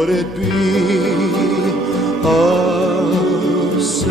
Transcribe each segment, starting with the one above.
would it be a sin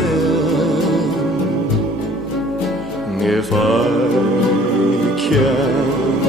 if I can?